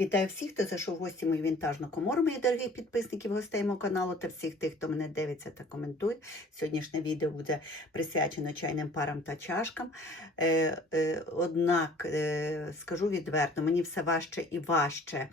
Вітаю всіх, хто зайшов в гості мою вінтажну комору, мої дорогі підписники гостей мого каналу та всіх тих, хто мене дивиться та коментує. Сьогоднішнє відео буде присвячено чайним парам та чашкам. Е, е, однак, е, скажу відверто, мені все важче і важче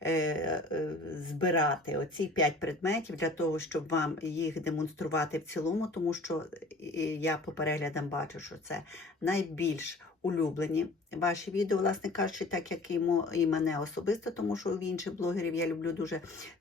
е, е, збирати оці п'ять предметів для того, щоб вам їх демонструвати в цілому, тому що е, я по переглядам бачу, що це найбільш улюблені ваші відео, власне кажучи, так як мо, і мене особисто, тому що в інших блогерів я люблю дуже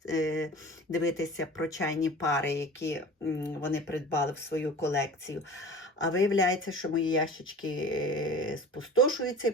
е, дивитися про чайні пари, які вони придбали в свою колекцію. А виявляється, що мої ящички е, спустошуються і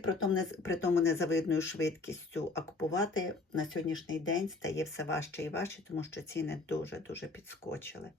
при тому незавидною швидкістю. А купувати на сьогоднішній день стає все важче і важче, тому що ціни дуже-дуже підскочили.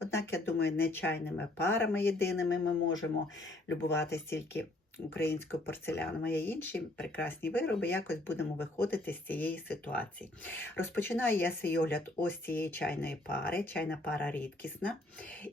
Однак, я думаю, не чайними парами єдиними ми можемо любуватися тільки українською порцеляном, а інші прекрасні вироби, якось будемо виходити з цієї ситуації. Розпочинаю я свій огляд ось цієї чайної пари. Чайна пара рідкісна.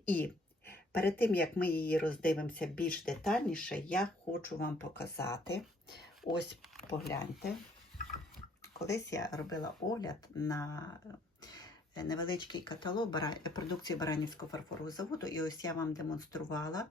І перед тим, як ми її роздивимося більш детальніше, я хочу вам показати. Ось погляньте. Колись я робила огляд на невеличкий каталог продукції Баранівського фарфорового заводу, і ось я вам демонструвала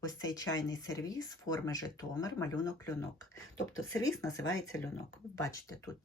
ось цей чайний сервіс форми Житомир, малюнок люнок. Тобто сервіс називається люнок. Ви бачите, тут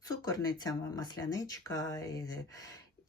цукорниця, масляничка і,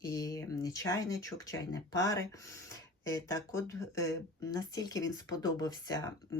і чайничок, чайні пари. Е, Так от е, настільки він сподобався е,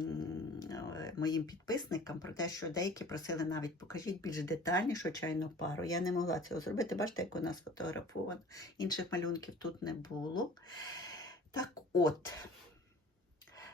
моїм підписникам про те, що деякі просили навіть покажіть більш детальніше чайну пару. Я не могла цього зробити. Бачите, як вона сфотографована. Інших малюнків тут не було. Так от,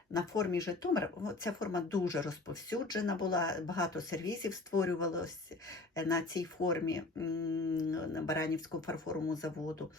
на формі Житомир, ця форма дуже розповсюджена була, багато сервізів створювалось е, на цій формі на Баранівському фарфоровому заводу.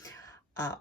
А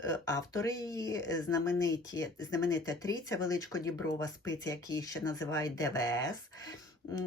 е, автори її знамениті, знаменита трійця Величко-Діброва спиці, які ще називають ДВС.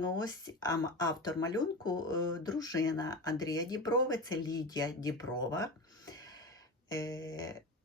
Ось а автор малюнку е, дружина Андрія Діброви, це Лідія Діброва.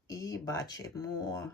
І бачимо,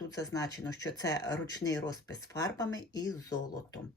тут зазначено, що це ручний розпис фарбами і золотом.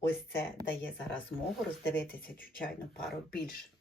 Ось це дає зараз змогу роздивитися цю чайну пару більш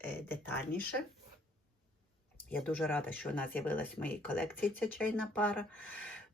е, детальніше. Я дуже рада, що вона з'явилась в моїй колекції, ця чайна пара.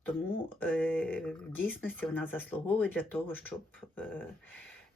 Тому е, в дійсності вона заслуговує для того, щоб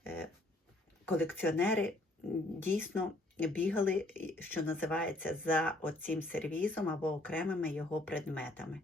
е, колекціонери дійсно бігали, що називається, за оцим сервізом або окремими його предметами.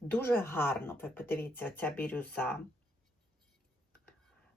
Дуже гарно, ви подивіться, ця бірюза.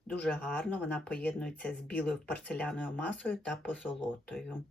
Дуже гарно вона поєднується з білою порцеляною масою та позолотою.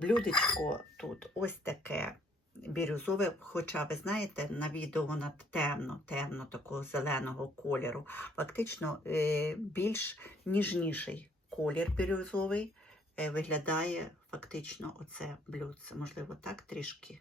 Блюдечко тут ось таке бірюзове, хоча ви знаєте, на відео воно темно, темно такого зеленого кольору. Фактично е, більш ніжніший колір бірюзовий е, виглядає фактично оце блюдце. Можливо, так трішки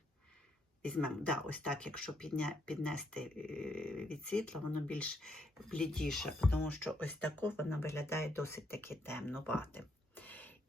візьмемо. Да, ось так, якщо підня, піднести е, від світла, воно більш блідіше, тому що ось тако воно виглядає досить таки темнуватим.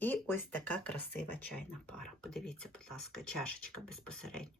І ось така красива чайна пара. Подивіться, будь ласка, чашечка безпосередньо.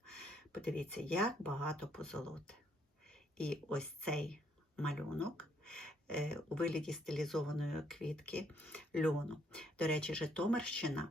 Подивіться, як багато позолоти. І ось цей малюнок е, у вигляді стилізованої квітки льону. До речі, Житомирщина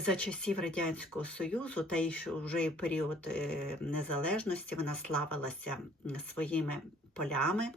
за часів Радянського Союзу та і вже і період е, незалежності вона славилася своїми полями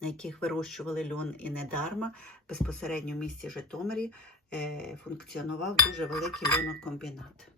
на яких вирощували льон і недарма, безпосередньо в місті Житомирі е, функціонував дуже великий льонокомбінат.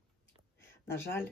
На жаль,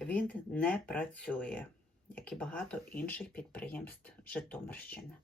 він не працює, як і багато інших підприємств Житомирщини.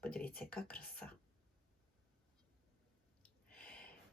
Подивіться, яка краса.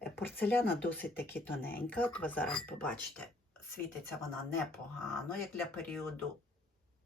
Е, Порцеляна досить таки тоненька. От ви зараз побачите, світиться вона непогано, як для періоду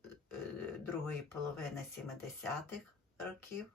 е, другої половини 70-х років.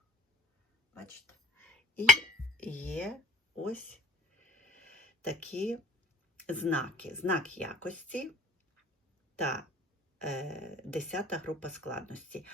Бачите? І є ось такі знаки. Знак якості та е, 10 група складності.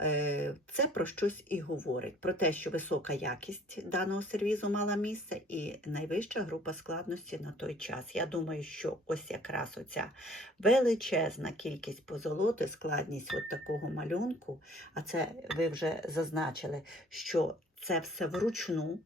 Е, Це про щось і говорить. Про те, що висока якість даного сервізу мала місце і найвища група складності на той час. Я думаю, що ось якраз оця величезна кількість позолоти, складність от такого малюнку, а це ви вже зазначили, що Це все вручну,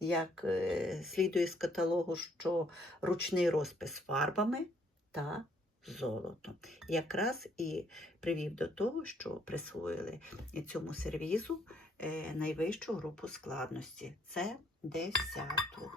як е, слідує з каталогу, що ручний розпис фарбами та золотом. Якраз і привів до того, що присвоїли цьому сервізу е, найвищу групу складності. Це десяту.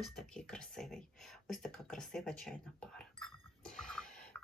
Ось такий красивий. Ось така красива чайна пара.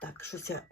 Так, щось я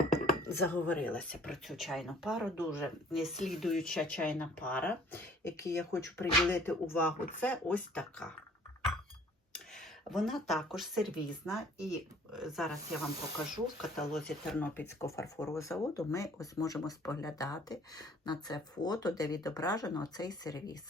заговорилася про цю чайну пару. Дуже слідуюча чайна пара, якій я хочу приділити увагу, це ось така. Вона також сервізна, і е, зараз я вам покажу в каталозі Тернопільського фарфорового заводу. Ми ось можемо споглядати на це фото, де відображено цей сервіз.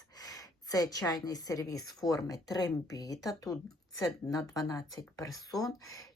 Це чайний сервіз форми трембіта. Тут це на 12 персон,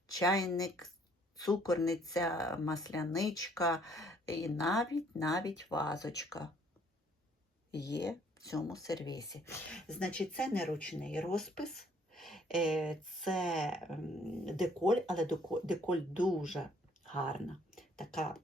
чайник, цукорниця, масляничка і навіть навіть вазочка є в цьому сервісі. Значить, це не ручний розпис, це деколь, але деколь дуже гарна, така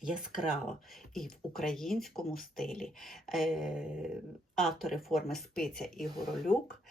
яскрава і в українському стилі. Е, Автори форми Спиця і Горолюк.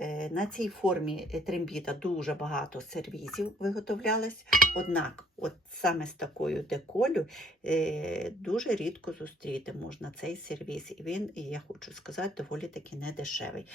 Е, На цій формі е, трембіта дуже багато сервізів виготовлялось, однак, от саме з такою деколю е, дуже рідко зустріти можна цей сервіз. І він, я хочу сказати, доволі таки недешевий.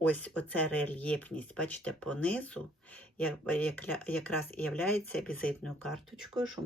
Ось оця рельєфність, бачите, понизу, як, як, якраз і являється візитною карточкою, що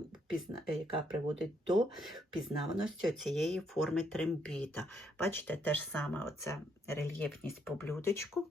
яка приводить до впізнаваності цієї форми трембіта. Бачите, те ж саме оця рельєфність по блюдечку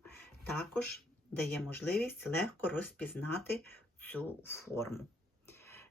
також дає можливість легко розпізнати цю форму.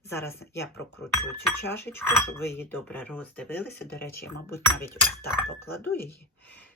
Зараз я прокручую цю чашечку, щоб ви її добре роздивилися. До речі, я, мабуть, навіть ось так покладу її,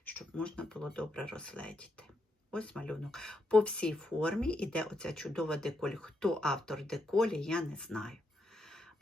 щоб можна було добре розгледіти. Ось малюнок. По всій формі іде оця чудова деколь. Хто автор деколі, я не знаю.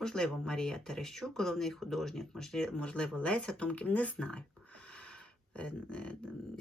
Можливо, Марія Терещук, головний художник, можливо, можливо, Леся Томків, не знаю. Е, е,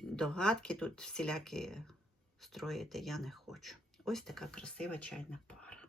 Догадки тут всілякі строїти я не хочу. Ось така красива чайна пара.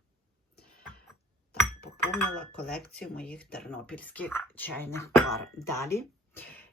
Так, поповнила колекцію моїх тернопільських чайних пар. Далі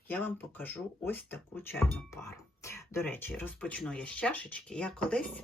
я вам покажу ось таку чайну пару. До речі, розпочну я з чашечки. Я колись,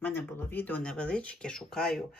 в мене було відео невеличке, шукаю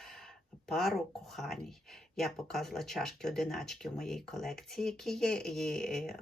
пару коханій. Я показувала чашки одиначки в моїй колекції, які є. І е,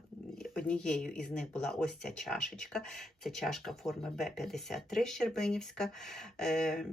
однією із них була ось ця чашечка. Це чашка форми Б53 Щербинівська е,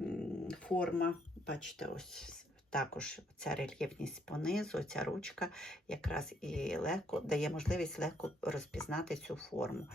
форма. Бачите, ось також ця рельєфність понизу, ця ручка якраз і легко дає можливість легко розпізнати цю форму.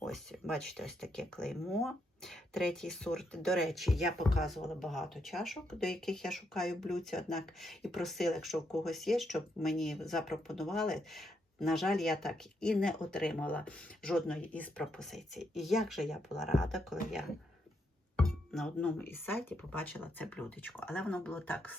Ось, бачите, ось таке клеймо. Третій сорт. До речі, я показувала багато чашок, до яких я шукаю блюдця, однак і просила, якщо в когось є, щоб мені запропонували. На жаль, я так і не отримала жодної із пропозицій. І як же я була рада, коли я на одному із сайтів побачила це блюдечко. Але воно було так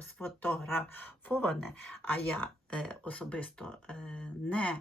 сфотографоване, а я е, особисто е, не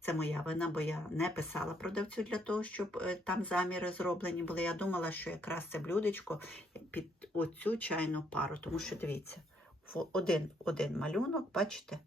це моя вина, бо я не писала продавцю для того, щоб е, там заміри зроблені були. Я думала, що якраз це блюдечко під оцю чайну пару, тому що дивіться, один, один малюнок, бачите?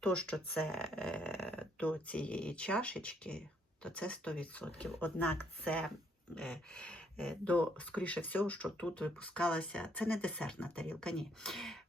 То, що це е, до цієї чашечки, то це 100%. Однак це е, до, скоріше всього, що тут випускалася, це не десертна тарілка, ні.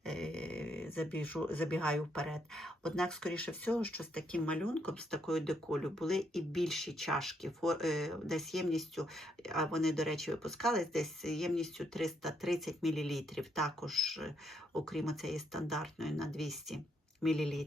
Е, Забіжу, забігаю вперед. Однак, скоріше всього, що з таким малюнком, з такою деколю, були і більші чашки, е, десь ємністю, а вони, до речі, випускались десь ємністю 330 мл, також, е, окрім цієї стандартної на 200 мл.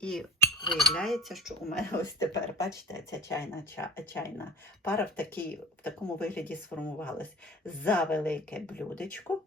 І виявляється, що у мене ось тепер, бачите, ця чайна, ча- чайна пара в, такій, в такому вигляді сформувалась за велике блюдечко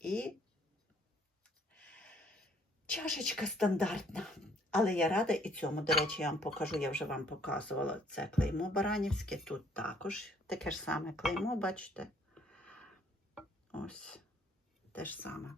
і чашечка стандартна. Але я рада і цьому. До речі, я вам покажу, я вже вам показувала це клеймо баранівське. Тут також таке ж саме клеймо, бачите? Ось те ж саме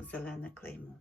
зелене клеймо.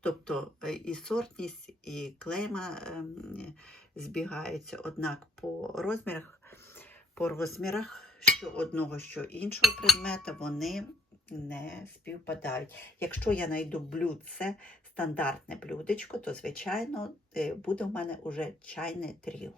Тобто е, і сортність, і клейма ем, збігаються, однак по розмірах, по розмірах що одного, що іншого предмета, вони не співпадають. Якщо я знайду блюдце, стандартне блюдечко, то, звичайно, е, буде в мене уже чайне тріо.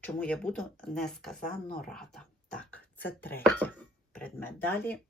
Чому я буду несказанно рада. Так, це третій предмет. Далі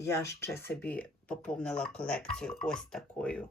я ще собі поповнила колекцію ось такою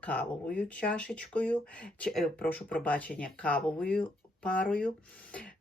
кавовою чашечкою, чи, е, прошу пробачення, кавовою парою.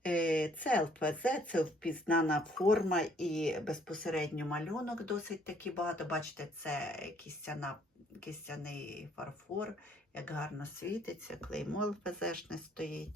Е, Це ЛПЗ, це впізнана форма і безпосередньо малюнок досить таки багато. Бачите, це кістяна, кістяний фарфор, як гарно світиться, клеймо ЛПЗшне стоїть.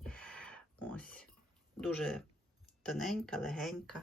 Ось, дуже тоненька, легенька,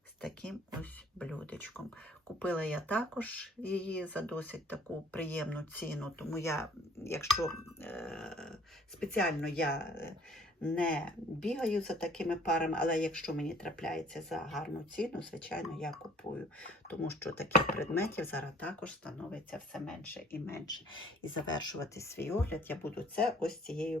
з таким ось блюдечком. Купила я також її за досить таку приємну ціну, тому я, якщо е, спеціально я е, не бігаю за такими парами, але якщо мені трапляється за гарну ціну, звичайно, я купую, тому що таких предметів зараз також становиться все менше і менше. І завершувати свій огляд я буду це ось цією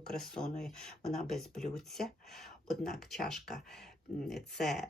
красоною. Вона без блюдця, однак чашка це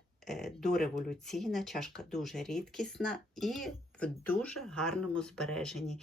дореволюційна, чашка дуже рідкісна і в дуже гарному збереженні.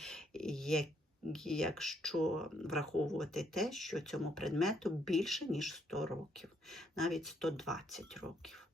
Якщо враховувати те, що цьому предмету більше, ніж 100 років, навіть 120 років.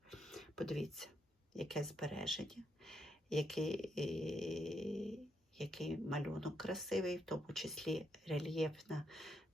Подивіться, яке збереження, який, е, який малюнок красивий, в тому числі рельєфна,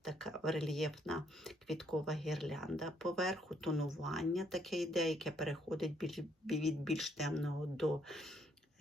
така рельєфна квіткова гірлянда поверху, тонування таке йде, яке переходить більш, від більш темного до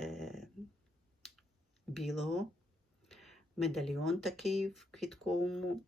е, білого. Медальйон такий в квітковому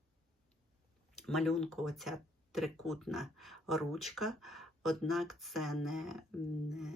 малюнку, оця трикутна ручка, однак це не, не,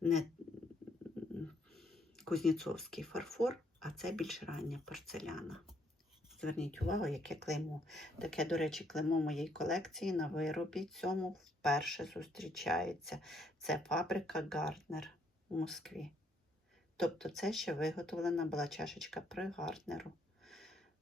не кузнєцовський фарфор, а це більш рання порцеляна. Зверніть увагу, яке клеймо. Таке, до речі, клеймо моєї колекції на виробі цьому вперше зустрічається. Це фабрика Гарднер у Москві. Тобто це ще виготовлена була чашечка при Гарднеру.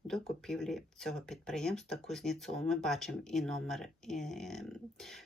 До купівлі цього підприємства Кузнєцова. Ми бачимо і номер, і,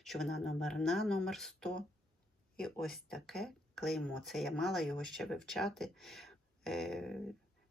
що вона номерна, номер 100. І ось таке клеймо. Це я мала його ще вивчати, е,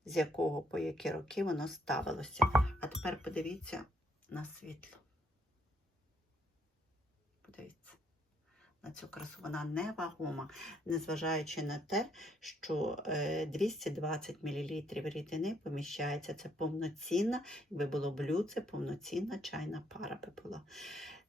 з якого по які роки воно ставилося. А тепер подивіться на світло. Подивіться на цю красу. Вона невагома, незважаючи на те, що е, 220 мл рідини поміщається. Це повноцінна, якби було блюдце, повноцінна чайна пара би була.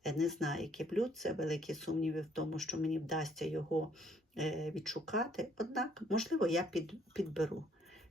Е, Не знаю, яке блюдце, великі сумніви в тому, що мені вдасться його е, відшукати. Однак, можливо, я під, підберу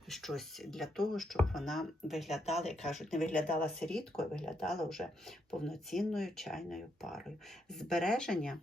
щось для того, щоб вона виглядала, як кажуть, не виглядала сирідко, а виглядала вже повноцінною чайною парою. Збереження,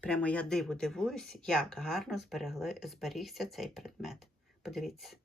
прямо я диву дивуюсь, як гарно зберегли, зберігся цей предмет. Подивіться,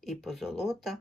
і позолота,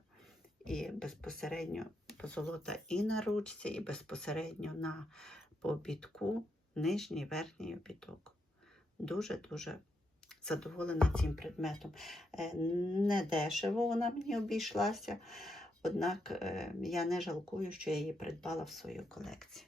і безпосередньо позолота і на ручці, і безпосередньо на обідку, нижній верхній обідок. Дуже-дуже задоволена цим предметом. Е, Не дешево вона мені обійшлася, однак е, я не жалкую, що я її придбала в свою колекцію.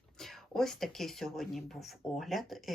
Ось такий сьогодні був огляд.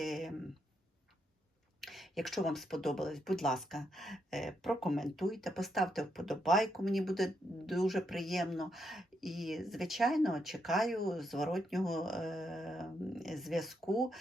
Якщо вам сподобалось, будь ласка, е, прокоментуйте, поставте вподобайку, мені буде дуже приємно. І, звичайно, чекаю зворотнього е, зв'язку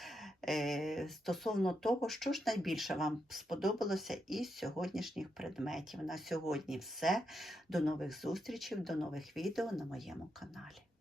е, стосовно того, що ж найбільше вам сподобалося із сьогоднішніх предметів. На сьогодні все. До нових зустрічей, до нових відео на моєму каналі.